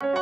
Straight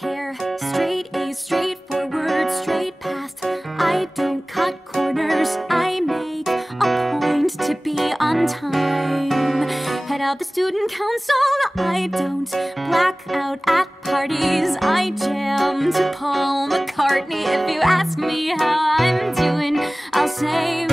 hair, straight A's, straightforward, straight past. I don't cut corners, I make a point to be on time. Head out the student council, I don't black out at parties. I jam to Paul McCartney. If you ask me how I'm doing, I'll say,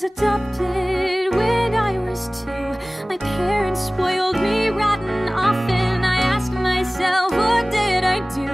was adopted when I was two. My parents spoiled me rotten often. I ask myself, what did I do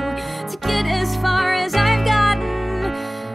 to get as far as I've gotten?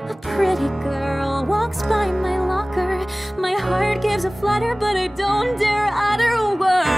A pretty girl walks by my locker. My heart gives a flutter, but I don't dare utter a word.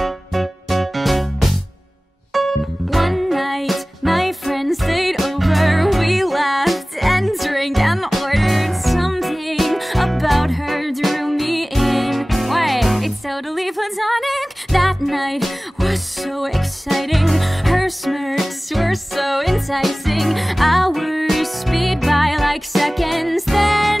That night was so exciting. Her smirks were so enticing. Hours speed by like seconds. Then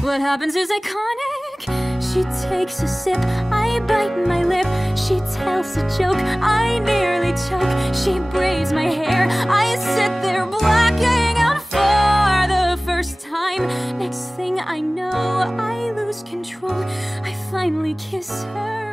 what happens is iconic. She takes a sip, I bite my lip. She tells a joke, I nearly choke. She braids my hair, I sit there blacking out for the first time. Next thing I know, I lose control. I finally kiss her